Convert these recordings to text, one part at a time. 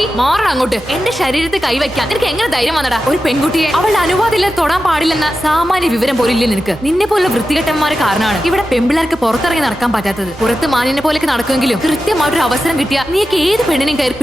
ചീ മാറണം അങ്ങോട്ട്. എന്റെ ശരീരത്തിൽ കൈവയ്ക്കാൻ. നിനക്ക് എങ്ങനെ ധൈര്യം വന്നടാ? ഒരു പെൺകുട്ടിയെ. അവളുടെ അനുവാദമില്ല തൊടാൻ പാടില്ലെന്ന സാമാന്യ വിവരം പോലും ഇല്ല നിനക്ക്? നിന്നെ പോലുള്ള വൃത്തികെട്ടന്മാരെ കാരണമാണ് ഇവിടെ പെമ്പിളർക്ക് പുറത്തിറങ്ങി നടക്കാൻ പറ്റാത്തത്. പുറത്ത് മാനിനെ പോലെയൊക്കെ നടക്കുമെങ്കിലും കൃത്യമായിട്ടൊരു അവസരം കിട്ടിയാൽ നീക്ക് ഏത് പെണ്ണിനെയും കയറി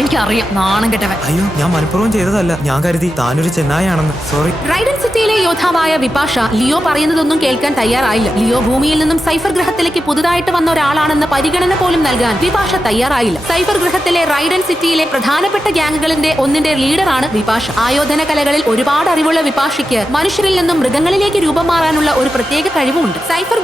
എനിക്ക് അറിയാം നാണം കെട്ടവൻ. അയ്യോ ഞാൻ മനഃപൂർവം ചെയ്തതല്ല. ഞാൻ കരുതി താനൊരു ചെന്നായാണെന്ന് സോറി റൈഡൻ സിറ്റിയിലെ യോദ്ധാവായ വിപാഷ ലിയോ പറയുന്നതൊന്നും കേൾക്കാൻ തയ്യാറായില്ല. ലിയോ ഭൂമിയിൽ നിന്നും സൈഫർ ഗ്രഹത്തിലേക്ക് പുതുതായിട്ട് വന്ന ഒരാളാണെന്ന പരിഗണന പോലും നൽകാൻ വിപാഷ തയ്യാറായില്ല. സൈഫർ ഗ്രഹത്തിലെ റൈഡൻ സിറ്റിയിലെ പ്രധാനപ്പെട്ട ഗ്യാങ്ങുകളിന്റെ ഒന്നിന്റെ ലീഡറാണ് വിപാഷ്. ആയോധന കലകളിൽ ഒരുപാട് അറിവുള്ള വിപാഷിക്ക് മനുഷ്യരിൽ നിന്നും മൃഗങ്ങളിലേക്ക് രൂപം മാറാനുള്ള ഒരു പ്രത്യേക കഴിവുണ്ട് സൈഫർ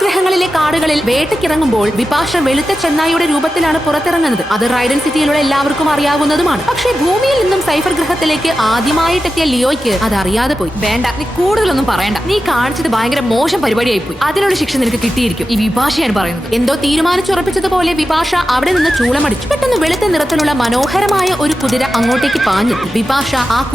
ഗ്രഹങ്ങളിലെ കാടുകളിൽ വേട്ടയ്ക്കിറങ്ങുമ്പോൾ വിപാഷ വെളുത്ത ചെന്നായിയുടെ രൂപത്തിലാണ് പുറത്തിറങ്ങുന്നത്. അത് റൈഡൻ സിറ്റിയിലുള്ള എല്ലാവർക്കും അറിയാവുന്നതുമാണ്. പക്ഷേ ഭൂമിയിൽ നിന്നും സൈഫർ ഗ്രഹത്തിലേക്ക് ആദ്യമായിട്ടെത്തിയ ലിയോയ്ക്ക് അത് അറിയാതെ പോയി. വേണ്ട നീ കൂടുതലൊന്നും പറയണ്ട. നീ കാണിച്ചത് ഭയങ്കര മോശം പരിപാടിയായി പോയി അതിനുള്ള ശിക്ഷ നിനക്ക് കിട്ടിയിരിക്കും. ഈ വിഭാഷയാണ് പറയുന്നത്. എന്തോ തീരുമാനിച്ചുറപ്പിച്ചതുപോലെ വിപാഷ അവിടെ നിന്ന് ചൂളമടിച്ചു. പെട്ടെന്ന് വെളുത്ത നിറത്തിലുള്ള മനോഹരമായ ഒരു കുതിര അങ്ങോട്ടേക്ക് പാഞ്ഞു. വിഭാഷ ആ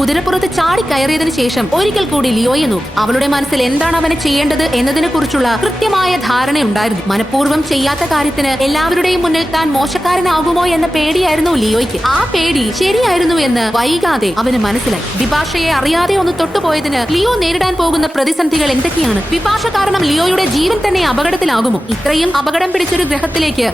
കുതിരപ്പുറത്ത് ചാടി കയറിയതിനു ശേഷം ഒരിക്കൽ കൂടി ലിയോയെ നോക്കി. അവളുടെ മനസ്സിൽ എന്താണ് അവനെ ചെയ്യേണ്ടത് എന്നതിനെ കുറിച്ചുള്ള കൃത്യമായ ധാരണയുണ്ടായിരുന്നു. മനഃപൂർവം ചെയ്യാത്ത കാര്യത്തിന് എല്ലാവരുടെയും മുന്നിൽ താൻ മോശക്കാരനാകുമോ എന്ന പേടിയായിരുന്നു ലിയോയ്ക്ക്. ആ പേടി ശരിയായിരുന്നു എന്ന് വൈകാതെ അവന് മനസ്സിലായി. വിഭാഷയെ അറിയാതെ ഒന്ന് തൊട്ടുപോയതിന് ലിയോ നേരിടാൻ പോകുന്ന പ്രതിസന്ധികൾ എന്തൊക്കെയാണ്? വിഭാഷ കാരണം ലിയോയുടെ ജീവൻ തന്നെ അപകടത്തിലാകുമോ? ഇത്രയും അപകടം പിടിച്ചൊരു ഗ്രഹത്തിലേക്ക്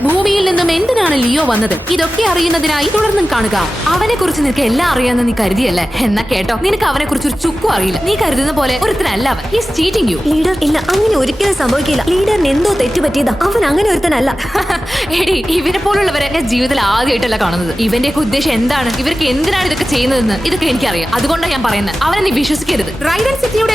ഭൂമിയിൽ നിന്നും എന്തിനാണ് ലിയോ വന്നത്? ഇതൊക്കെ അറിയുന്നതിനായി തുടർന്നും കാണുക. അവനെ കുറിച്ച് നിനക്ക് എല്ലാം അറിയാമെന്ന് നീ കരുതിയല്ലേ? എന്നാ കേട്ടോ. നിനക്ക് അവനെ കുറിച്ച് ഒരു ചുക്കും അറിയില്ല. നീ കരുതുന്ന പോലെ ഒരുത്തനല്ല അവൻ. ചീറ്റിംഗ് യു ലീഡർ ഇല്ല അങ്ങനെ ഒരിക്കലും സംഭവിക്കില്ല. ലീഡറിന് എന്തോ തെറ്റുപറ്റിയതാ. അവൻ അങ്ങനെ ഒരുത്തനല്ല. എടി ഇവരെ പോലുള്ളവരെ ഞാൻ ജീവിതത്തിൽ ആദ്യമായിട്ടല്ല കാണുന്നത്. ഇവന്റെയൊക്കെ ഉദ്ദേശം എന്താണ്? ഇവർക്ക് എന്തിനാണ് ഇതൊക്കെ ചെയ്യുന്നതെന്ന് ഇതൊക്കെ എനിക്കറിയാം. അതുകൊണ്ടാണ് ഞാൻ പറയുന്നത് അവനെ നീ വിശ്വസിക്കരുത്. റൈഡൻ സിറ്റിയുടെ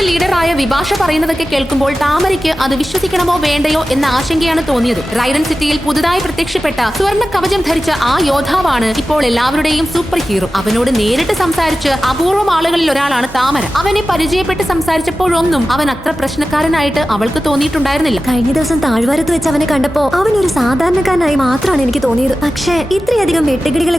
ലീഡറായ വിഭാഷ പറയുന്നതൊക്കെ കേൾക്കുമ്പോൾ താമരയ്ക്ക് അത് വിശ്വസിക്കണമോ വേണ്ടയോ എന്ന ആശങ്കയാണ് തോന്നിയത്. റൈഡൻ സിറ്റിയിൽ പുതുതായി പ്രത്യക്ഷപ്പെട്ട സ്വർണ കവചം ധരിച്ച ആ യോദ്ധാവാണ് ഇപ്പോൾ എല്ലാവരുടെയും സൂപ്പർ ഹീറോ. അവനോട് നേരിട്ട് സംസാരിച്ച് അപൂർവം ആളുകളിൽ ഒരാളാണ് താമര. അവനെ പരിചയപ്പെട്ട് സംസാരിച്ചപ്പോഴൊന്നും അവൻ അത്ര പ്രശ്നക്കാരനായിട്ട് അവൾക്ക് തോന്നിയിട്ടുണ്ടായിരുന്നില്ല. കഴിഞ്ഞ ദിവസം താഴ്വാരത്ത് വെച്ച് അവനെ കണ്ടപ്പോ അവൻ ഒരു സാധാരണക്കാരനായി മാത്രമാണ് എനിക്ക് തോന്നിയത്. പക്ഷേ ഇത്രയധികം വെട്ടുകിടികളെ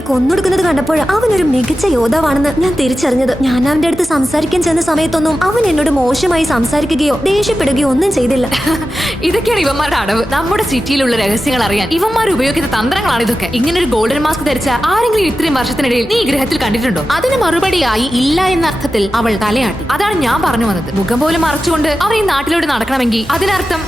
കൊന്നൊടുക്കുന്നത് കണ്ടപ്പോൾ അവൻ ഒരു മികച്ച യോദ്ധാവാണെന്ന് ഞാൻ തിരിച്ചറിഞ്ഞത്. ഞാൻ അവന്റെ അടുത്ത് സംസാരിക്കാൻ ചെന്ന സമയത്തൊന്നും അവൻ എന്നോട് മോശമായി സംസാരിക്കുകയോ ദേഷ്യപ്പെടുകയോ ഒന്നും ചെയ്തില്ല. ഇതൊക്കെയാണ് ഇവന്മാരുടെ അടവ്. നമ്മുടെ സിറ്റിയിലുള്ള രഹസ്യങ്ങൾ അറിയാൻ ഇവന്മാർ ഉപയോഗിക്കുന്ന തന്ത്രങ്ങളാണ് ഇതൊക്കെ. ഇങ്ങനെ ഒരു ഗോൾഡൻ മാസ്ക് ധരിച്ച ആരെങ്കിലും ഇത്രയും വർഷത്തിനിടയിൽ നീ ഈ ഗ്രഹത്തിൽ കണ്ടിട്ടുണ്ടോ? അതിന് മറുപടിയായി ഇല്ല എന്ന അർത്ഥത്തിൽ അവൾ തലയാട്ടി. അതാണ് ഞാൻ പറഞ്ഞു വന്നത്. മുഖം പോലും മറച്ചുകൊണ്ട് അവൻ ഈ നാട്ടിലൂടെ നടക്കണമെങ്കിൽ അതിനർത്ഥം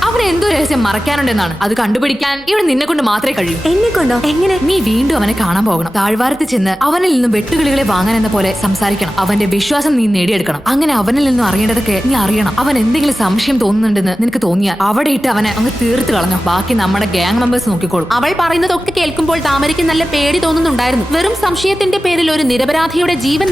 അവന് എന്തോ രഹസ്യം മറക്കാനുണ്ടെന്നാണ് അത് കണ്ടുപിടിക്കാൻ ഇവിടെ നിന്നെ കൊണ്ട് മാത്രമേ കഴിയൂ. എന്നെ കൊണ്ടോ എങ്ങനെ? നീ വീണ്ടും അവനെ കാണാൻ പോകണം. താഴ്വാരത്ത് ചെന്ന് അവനിൽ നിന്നും വെട്ടുകിളികളെ വാങ്ങാൻ എന്ന പോലെ സംസാരിക്കണം. അവന്റെ വിശ്വാസം നീ നേടിയെടുക്കണം. അങ്ങനെ അവനിൽ നിന്നും അറിയേണ്ടതൊക്കെ നീ അറിയണം. അവൻ എന്തെങ്കിലും സംശയം തോന്നുന്നുണ്ടെന്ന് നിനക്ക് തോന്നിയാൽ അവിടെ ഇട്ട് അവനെ അങ്ങ് തീർത്ത് കളഞ്ഞു. ബാക്കി നമ്മുടെ ഗ്യാങ് മെമ്പേഴ്സ് നോക്കിക്കോളും. അവൾ പറയുന്നതൊക്കെ കേൾക്കുമ്പോൾ താമരയ്ക്ക് നല്ല പേടി തോന്നുന്നുണ്ടായിരുന്നു. വെറും സംശയത്തിന്റെ പേരിൽ ഒരു നിരപരാധിയുടെ ജീവൻ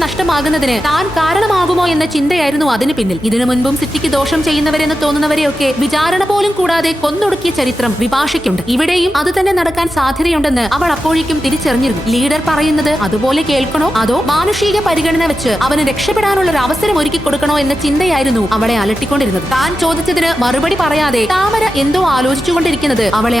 നഷ്ടമാകുന്നതിന് താൻ കാരണമാകുമോ എന്ന ചിന്തയായിരുന്നു അതിന് പിന്നിൽ. ഇതിനു മുൻപും സിറ്റിക്ക് ദോഷം ചെയ്യുന്നവരെന്ന് തോന്നുന്നവരെയൊക്കെ വിചാരണ പോലും കൂടാതെ കൊന്നൊടുക്കിയ ചരിത്രം വിഭാഷയ്ക്കുണ്ട്. ഇവിടെയും അത് തന്നെ നടക്കാൻ സാധ്യതയുണ്ടെന്ന് അവൾ അപ്പോഴേക്കും തിരിച്ചറിഞ്ഞിരുന്നു. ലീഡർ പറയുന്നത് അതുപോലെ കേൾക്കണോ? അതോ മാനുഷിക പരിഗണന വെച്ച് അവന് രക്ഷപ്പെടാനുള്ള ഒരു അവസരം ഒരുക്കി കൊടുക്കണോ എന്ന ചിന്തയായിരുന്നു അവളെ അലട്ടിക്കൊണ്ടിരുന്നത്. താൻ ചോദിച്ചതിന് മറുപടി പറയാതെ താമര എന്തോ ആലോചിച്ചുകൊണ്ടിരിക്കുന്നത് അവളെ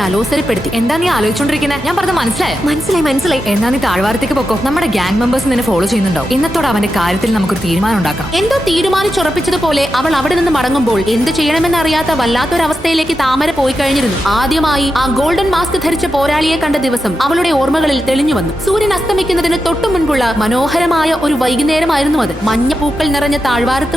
അലോസരപ്പെടുത്തി. എന്താ നീ ആലോചിച്ചോണ്ടിരിക്കുന്നത് ഞാൻ പറഞ്ഞത് മനസ്സിലായോ? മനസ്സിലായി മനസ്സിലായി. എന്നാ നീ താഴ്വാരത്തേക്ക് പൊക്കോ. നമ്മുടെ ഗ്യാങ് മെമ്പേഴ്സ് നിന്നെ ഫോളോ ചെയ്യുന്നുണ്ടാവും. ഇന്നത്തോടെ അവന്റെ കാര്യത്തിൽ നമുക്കൊരു തീരുമാനം ഉണ്ടാക്കണം എന്തോ തീരുമാനിച്ചുറപ്പിച്ചതുപോലെ അവൾ അവിടെ നിന്ന് മടങ്ങുമ്പോൾ എന്ത് ചെയ്യണമെന്നറിയാത്ത വല്ലാത്തൊരവസ്ഥയിലേക്ക് താമര പോയി കഴിഞ്ഞിരുന്നു. ആദ്യമായി ആ ഗോൾഡൻ മാസ്ക് ധരിച്ച പോരാളിയെ കണ്ട ദിവസം അവളുടെ ഓർമ്മകളിൽ തെളിഞ്ഞു വന്നു. സൂര്യൻ അസ്തമിക്കുന്നതിന് തൊട്ടു മുൻപുള്ള മനോഹരമായ ഒരു വൈകുന്നേരമായിരുന്നു അത്. മഞ്ഞ പൂക്കൾ നിറഞ്ഞ താഴ്വാരത്തു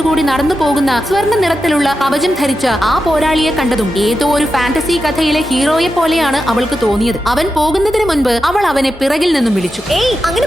കൂടി നടന്നു പോകുന്ന സ്വർണ നിറത്തിലുള്ള കവചം ധരിച്ച ആ പോരാളിയെ കണ്ടതും ഏതോ ഒരു ഫാന്റസി കഥയിലെ ഹീറോയെ പോലെയാണ് അവൾക്ക് തോന്നിയത്. അവൻ പോകുന്നതിന് മുൻപ് അവൾ അവനെ പിറകിൽ നിന്നും വിളിച്ചു. ഏയ് അങ്ങനെ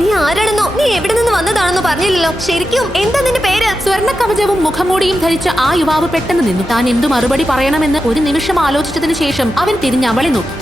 നീ ആരാണെന്നോ? നീ എവിടെ നിന്ന് വന്നതാണെന്നോ പറഞ്ഞില്ലല്ലോ. ശരിക്കും എന്താ നിന്റെ പേര്? സ്വർണ കവചവും മുഖമൂടിയും ധരിച്ച ആ യുവാവ് പെട്ടെന്ന് നിന്നു. താൻ എന്തു മറുപടി പറയണമെന്ന് ഒരു നിമിഷം ആലോചിച്ചതിന് ശേഷം അവൻ തിരിഞ്ഞ് അവളെ നോക്കി.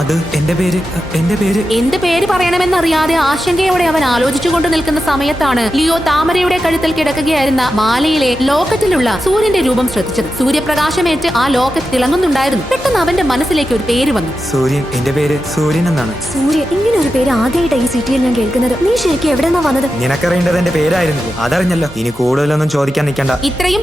അത് എന്റെ പേര് എന്റെ പേര്? എന്ത് പേര് പറയണമെന്നറിയാതെ ആശങ്കയോടെ അവൻ ആലോചിച്ചുകൊണ്ട് നിൽക്കുന്ന സമയത്താണ് ലിയോ താമരയുടെ കഴുത്തിൽ കിടക്കുകയായിരുന്ന മാലയിലെ ലോക്കറ്റിലുള്ള സൂര്യന്റെ രൂപം ശ്രദ്ധിച്ചത്. സൂര്യപ്രകാശമേറ്റ് ആ ലോക്കറ്റ് തിളങ്ങുന്നുണ്ടായിരുന്നു. പെട്ടെന്ന് അവന്റെ മനസ്സിലേക്ക് ഒരു പേര് വന്നു. സൂര്യൻ എന്റെ പേര് സൂര്യൻ എന്നാണ്. സൂര്യ ഇങ്ങനെ ഒരു പേര് ആദ്യമായിട്ടാണ് ഈ സിറ്റിയിൽ ഞാൻ കേൾക്കുന്നത്. നീ ശരിക്കും എവിടെന്നാ വന്നത്? നിനക്കറിയേണ്ടത് എന്റെ പേരായിരുന്നു. അതറിഞ്ഞല്ലോ. ഇനി കൂടുതലൊന്നും ചോദിക്കാൻ നിൽക്കണ്ട. ഇത്രയും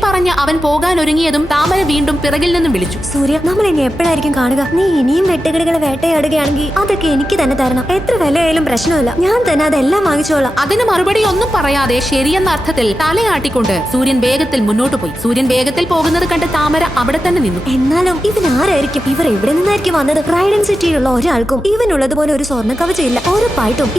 പറഞ്ഞ് അവൻ പോകാൻ ഒരുങ്ങിയതും താമര വീണ്ടും പിറകിൽ നിന്നും വിളിച്ചു. സൂര്യ നമ്മൾ ഇനി എപ്പോഴായിരിക്കും കാണുക? നീ ഇനിയും വെട്ടുകിളികളെ വേട്ടയാടുകയാണെങ്കിൽ അതൊക്കെ എനിക്ക് തന്നെ തരണം. എത്ര വിലയായാലും പ്രശ്നമില്ല. ഞാൻ തന്നെ അതെല്ലാം വാങ്ങിച്ചോളാം. അതിന് മറുപടി ഒന്നും പറയാതെ ശരിയെന്ന അർത്ഥത്തിൽ തലയാട്ടിക്കൊണ്ട് സൂര്യൻ വേഗത്തിൽ മുന്നോട്ട് പോയി. സൂര്യൻ വേഗത്തിൽ പോകുന്നത് കണ്ട് താമര അവിടെ തന്നെ നിന്നു. എന്നാലും ഇവൻ ആരായിരിക്കും? ഇവർ എവിടെ നിന്നായിരിക്കും വന്നത്? റൈഡൻ സിറ്റിയിലുള്ള ഒരാൾക്കും ഇവനുള്ളതുപോലെ ഒരു സ്വർണ കവചയില്ല ഉറപ്പായിട്ടും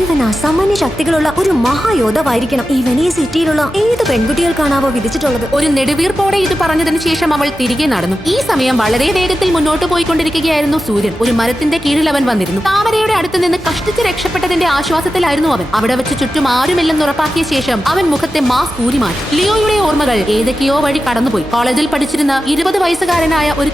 ഇവൻ അസാമാന്യ ശക്തികളുള്ള ഒരു മഹായോധവായിരിക്കണം ഇവൻ ഈ സിറ്റിയിലുള്ള ഏത് പെൺകുട്ടികൾക്കാണാവോ വിധിച്ചിട്ടുള്ളത്? ഒരു നെടുവീർപ്പോടെ ഇത് പറഞ്ഞതിന് ശേഷം അവൾ തിരികെ നടന്നു. ഈ സമയം വളരെ വേഗത്തിൽ മുന്നോട്ട് പോയിക്കൊണ്ടിരിക്കുകയായിരുന്നു സൂര്യൻ. ഒരു മരത്തിന്റെ കീഴിൽ അവൻ വന്നിരുന്നു. താമരയുടെ അടുത്ത് നിന്ന് കഷ്ടിച്ച് രക്ഷപ്പെട്ടതിന്റെ ആശ്വാസത്തിലായിരുന്നു അവൻ. അവിടെ വെച്ച് ചുറ്റും ആരുമില്ലെന്ന് ഉറപ്പാക്കിയ ശേഷം അവൻ മുഖത്തെ മാസ്ക് ഊരി മാറ്റി. ലിയോയുടെ ഓർമ്മകൾ ഏതൊക്കെയോ വഴി കടന്നുപോയി. കോളേജിൽ പഠിച്ചിരുന്ന ഇരുപത് വയസ്സുകാരനായ ഒരു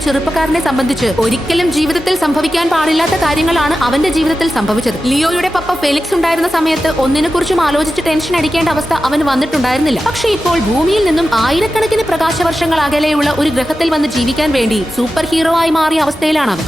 ചെറുപ്പക്കാരനെ സംബന്ധിച്ച് ഒരിക്കലും ജീവിതത്തിൽ സംഭവിക്കാൻ പാടില്ലാത്ത കാര്യങ്ങളാണ് അവന്റെ ജീവിതത്തിൽ സംഭവിച്ചത്. ലിയോയുടെ പപ്പ ഫെലിക്സ് ഉണ്ടായിരുന്ന സമയത്ത് ഒന്നിനെ കുറിച്ചും ആലോചിച്ച് ടെൻഷൻ അടിക്കേണ്ട അവസ്ഥ അവന് വന്നിട്ടുണ്ടായിരുന്നില്ല. പക്ഷെ ഇപ്പോൾ ഭൂമിയിൽ നിന്നും ആയിരക്കണക്കിന് പ്രകാശ വർഷങ്ങൾ അകലെയുള്ള ഒരു ഗ്രഹത്തിൽ വന്ന് ജീവിക്കാൻ വേണ്ടി സൂപ്പർ ഹീറോ ആയി മാറിയ അവസ്ഥയിലാണ് അവൻ.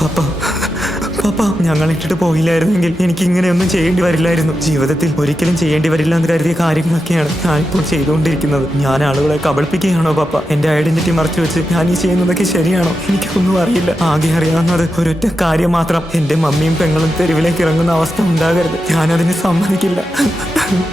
പപ്പ ഞങ്ങൾ ഇട്ടിട്ട് പോയില്ലായിരുന്നെങ്കിൽ എനിക്ക് ഇങ്ങനെയൊന്നും ചെയ്യേണ്ടി വരില്ലായിരുന്നു. ജീവിതത്തിൽ ഒരിക്കലും ചെയ്യേണ്ടി വരില്ല എന്ന് കരുതിയ കാര്യങ്ങളൊക്കെയാണ് ഞാൻ ഇപ്പോൾ ചെയ്തുകൊണ്ടിരിക്കുന്നത്. ഞാൻ ആളുകളെ കബളിപ്പിക്കുകയാണോ പപ്പ? എന്റെ ഐഡന്റിറ്റി മറച്ചു വെച്ച് ഞാൻ ഈ ചെയ്യുന്നതൊക്കെ ശരിയാണോ? എനിക്കൊന്നും അറിയില്ല. ആകെ അറിയാവുന്നത് ഒരൊറ്റ കാര്യം മാത്രം. എന്റെ മമ്മിയും പെങ്ങളും തെരുവിലേക്ക് ഇറങ്ങുന്ന അവസ്ഥ ഉണ്ടാകരുത്. ഞാൻ ഞാനതിന് സമ്മതിക്കില്ല.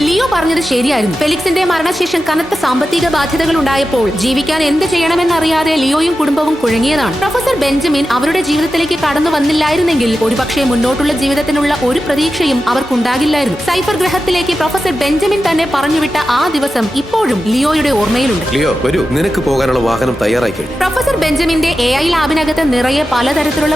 ലിയോ പറഞ്ഞത് ശരിയായിരുന്നു. ഫെലിക്സിന്റെ മരണശേഷം കനത്ത സാമ്പത്തിക ബാധ്യതകൾ ഉണ്ടായപ്പോൾ ജീവിക്കാൻ എന്ത് ചെയ്യണമെന്നറിയാതെ ലിയോയും കുടുംബവും കുഴങ്ങിയതാണ്. പ്രൊഫസർ ബെഞ്ചമിൻ അവരുടെ ജീവിതത്തിലേക്ക് കടന്നു വന്നില്ലായിരുന്നെങ്കിൽ ഒരുപക്ഷെ മുന്നോട്ടുള്ള ജീവിതത്തിനുള്ള ഒരു പ്രതീക്ഷയും അവർക്കുണ്ടാകില്ലായിരുന്നു. സൈഫർ ഗ്രഹത്തിലേക്ക് പ്രൊഫസർ ബെഞ്ചമിൻ തന്നെ പറഞ്ഞുവിട്ട ആ ദിവസം ഇപ്പോഴും ലിയോയുടെ ഓർമ്മയിലുണ്ട്. ലിയോ വരൂ. നിനക്ക് പോകാനുള്ള വാഹനം തയ്യാറായി കഴിഞ്ഞു. പ്രൊഫസർ ബെഞ്ചമിന്റെ എ ഐ ലാബിനകത്ത് നിറയെ പലതരത്തിലുള്ള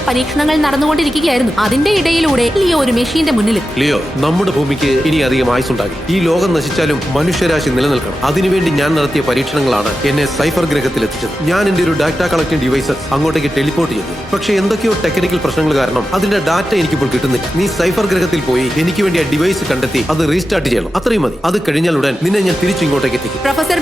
പരീക്ഷണങ്ങൾ നടന്നുകൊണ്ടിരിക്കുകയായിരുന്നു. അതിന്റെ ഇടയിലൂടെ ലിയോ ഒരു മെഷീന്റെ മുന്നിൽ ലിയോ നമ്മുടെ ഭൂമിക്ക് ഇനി അധികം ആയുസുണ്ടാകും ഈ ലോകം നശിച്ചാലും മനുഷ്യരാശി നിലനിൽക്കണം. അതിനുവേണ്ടി ഞാൻ നടത്തിയ പരീക്ഷണങ്ങളാണ് എന്നെ സൈഫർ ഗ്രഹത്തിൽ എത്തിച്ചത് ഞാൻ എന്റെ ഒരു ഡാറ്റ കളക്ടിംഗ് ഡിവൈസ് അങ്ങോട്ടേക്ക് ടെലിപ്പോർട്ട് ചെയ്തു. പക്ഷേ എന്തൊക്കെയോ ടെക്നിക്കൽ പ്രശ്നങ്ങൾ കാരണം അതിന്റെ ഡാറ്റ എനിക്കിപ്പോൾ കിട്ടുന്നില്ല. നീ സൈഫർ ഗ്രഹത്തിൽ പോയി എനിക്ക് വേണ്ടി ആ ഡിവൈസ് കണ്ടെത്തി അത് റീസ്റ്റാർട്ട് ചെയ്യണം. അത്രയും മതി. അത് കഴിഞ്ഞാൽ ഉടൻ നിന്നെ ഞാൻ തിരിച്ചു ഇങ്ങോട്ടേക്ക് എത്തിക്കും. പ്രൊഫസർ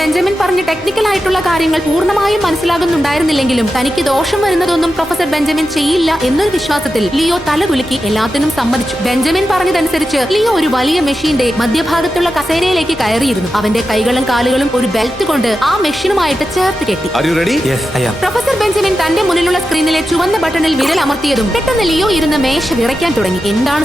ബെഞ്ചമിൻ പറഞ്ഞ ടെക്നിക്കൽ ആയിട്ടുള്ള കാര്യങ്ങൾ പൂർണമായും മനസ്സിലാകുന്നുണ്ടായിരുന്നില്ലെങ്കിലും തനിക്ക് ദോഷം വരുന്നതൊന്നും പ്രൊഫസർ ബെഞ്ചമിൻ ചെയ്യില്ല എന്നൊരു വിശ്വാസത്തിൽ ലിയോ തലകുലുക്കി എല്ലാത്തിനും സമ്മതിച്ചു. ബെഞ്ചമിൻ പറഞ്ഞതനുസരിച്ച് ലിയോ ഒരു വലിയ മെഷീന്റെ മധ്യഭാഗത്തുള്ള കസേരയിലേക്ക് കയറിയിരുന്നു. അവന്റെ കൈകളും കാലുകളും ഒരു ബെൽറ്റ് കൊണ്ട് ആ മെഷീനുമായിട്ട് ചേർത്ത് കെട്ടി. ആർ യു റെഡി യെസ് അയ്യാ പ്രൊഫസർ ബെഞ്ചമിൻ തന്റെ മുന്നിലുള്ള സ്ക്രീനിലെ ചുവന്ന ബട്ടണിൽ വിരൽ അമർത്തിയതും പെട്ടെന്ന് ലിയോ ഇരുന്ന് മേശ വിറയ്ക്കാൻ തുടങ്ങി. എന്താണ്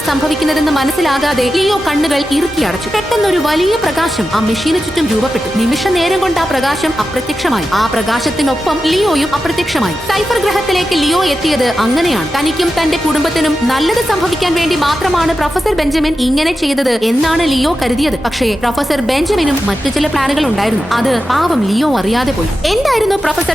സംഭവിക്കുന്നതെന്ന് മനസ്സിലാകാതെ ലിയോ കണ്ണുകൾ ഇറുക്കി അടച്ചു. പെട്ടെന്നൊരു വലിയ പ്രകാശം ആ മെഷീന് ചുറ്റും രൂപപ്പെട്ടു. നിമിഷ നേരം കൊണ്ട് ആ പ്രകാശം അപ്രത്യക്ഷമായി. ആ പ്രകാശത്തിനൊപ്പം ലിയോയും അപ്രത്യക്ഷമായി. സൈഫർ ഗ്രഹത്തിലേക്ക് ലിയോ എത്തിയത് അങ്ങനെയാണ്. തനിക്കും തന്റെ കുടുംബത്തിനും നല്ലത് സംഭവിക്കാൻ വേണ്ടി മാത്രമാണ് പ്രൊഫസർ ബെഞ്ചമിൻ ഇങ്ങനെ ചെയ്തത് എന്നാണ് ലിയോ കരുതിയത്. പക്ഷേ പ്രൊഫസർ ബെഞ്ചമിനും മറ്റു ചില പ്ലാനുകൾ ഉണ്ടായിരുന്നു. അത് പാവം ലിയോ അറിയാതെ പോയി. എന്തായിരുന്നു പ്രൊഫസർ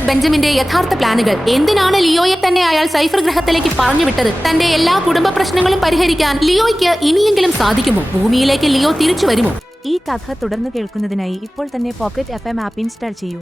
ബെഞ്ചമിന്റെ യഥാർത്ഥ പ്ലാനുകൾ? എന്തിനാണ് ലിയോയെ തന്നെ അയാൾ സൈഫർ ഗ്രഹത്തിലേക്ക് പറഞ്ഞു വിട്ടത്? തന്റെ എല്ലാ കുടുംബ പ്രശ്നങ്ങളും പരിഹരിക്കാൻ ലിയോയ്ക്ക് ഇനിയെങ്കിലും സാധിക്കുമോ? ഭൂമിയിലേക്ക് ലിയോ തിരിച്ചു വരുമോ? ഈ കഥ തുടർന്ന് കേൾക്കുന്നതിനായി ഇപ്പോൾ തന്നെ pocket F M app install ചെയ്യൂ.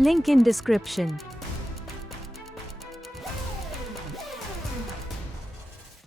Link in description.